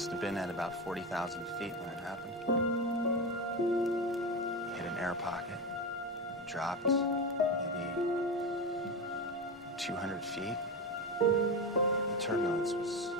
must have been at about 40,000 feet when it happened. Hit an air pocket, dropped maybe 200 feet. The turbulence was.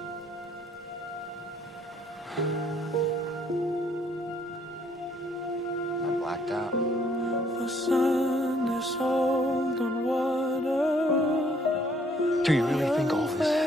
I blacked out. The sun is old on water. Do you really think all this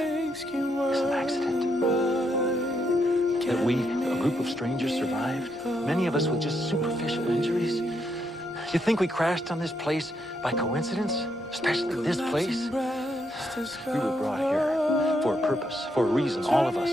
That we, a group of strangers, survived? Many of us with just superficial injuries? You think we crashed on this place by coincidence? Especially this place? We were brought here for a purpose, for a reason, all of us.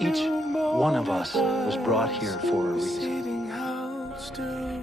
Each one of us was brought here for a reason.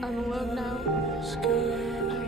I'm alone now.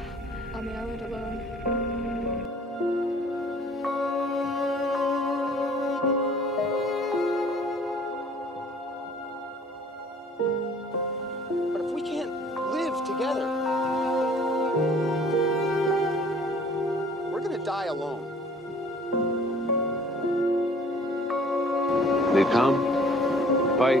They come, fight,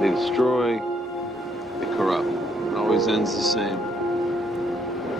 they destroy, they corrupt. It always ends the same.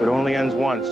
It only ends once.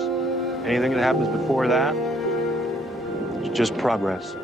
Anything that happens before that, it's just progress.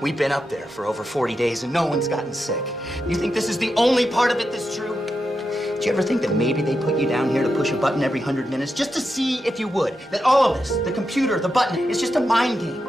We've been up there for over 40 days and no one's gotten sick. You think this is the only part of it that's true? Do you ever think that maybe they put you down here to push a button every 100 minutes just to see if you would? That all of this, the computer, the button, is just a mind game,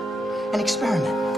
an experiment?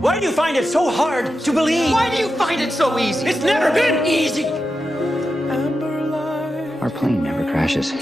Why do you find it so hard to believe? Why do you find it so easy? It's never been easy. Our plane never crashes.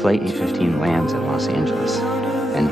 Flight 815 lands in Los Angeles. And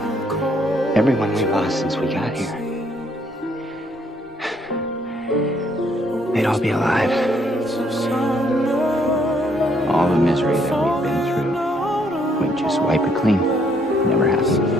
everyone we lost since we got here, they'd all be alive. All the misery that we've been through, we'd just wipe it clean. Never happened.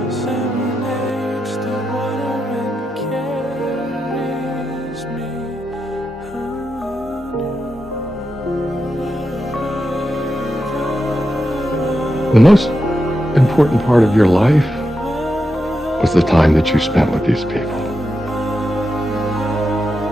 The most important part of your life was the time that you spent with these people.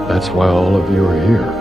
That's why all of you are here.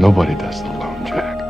Nobody does the lone jack.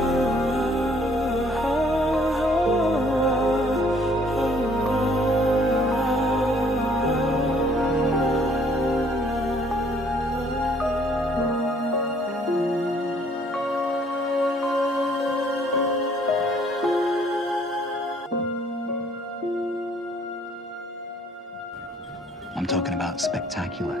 I'm talking about spectacular,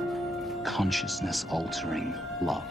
consciousness altering love.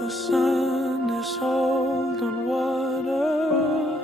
The sun is old on water.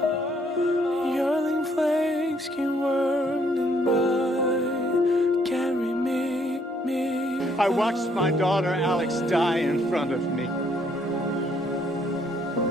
Yearling flakes keep whirling by. Carry me, me. I watched my daughter Alex die in front of me.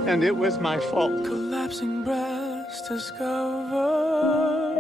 And it was my fault. Collapsing breast discover.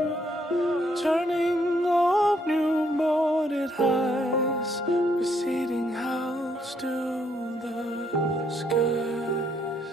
Turning off new boarded highs. Receding house to the skies.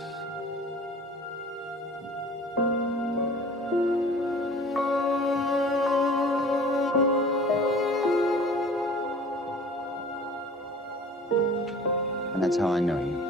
And that's how I know you.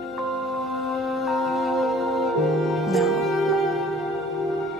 No.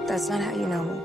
That's not how you know me.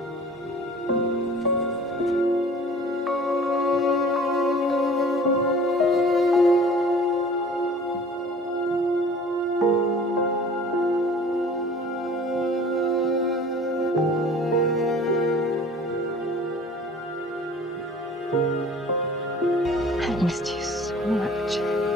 I missed you so much.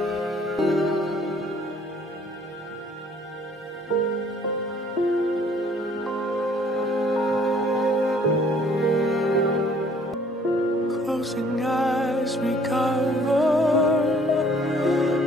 Closing eyes recover.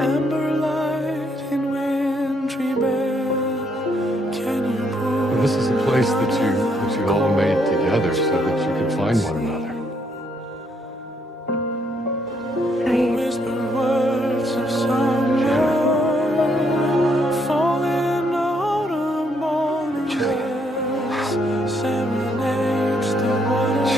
Amber light in wintry bed. Can you This is a place that you that you all made together so that you could find one another.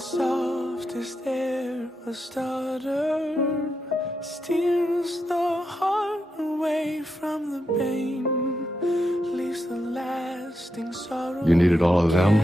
Softest air a stutter steers the heart away from the pain leaves the lasting sorrow You needed all of them,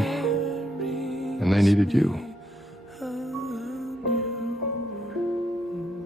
and they needed you.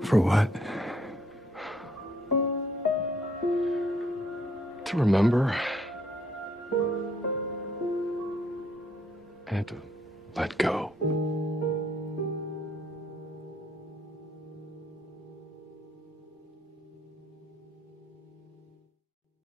For what? To remember and to let go.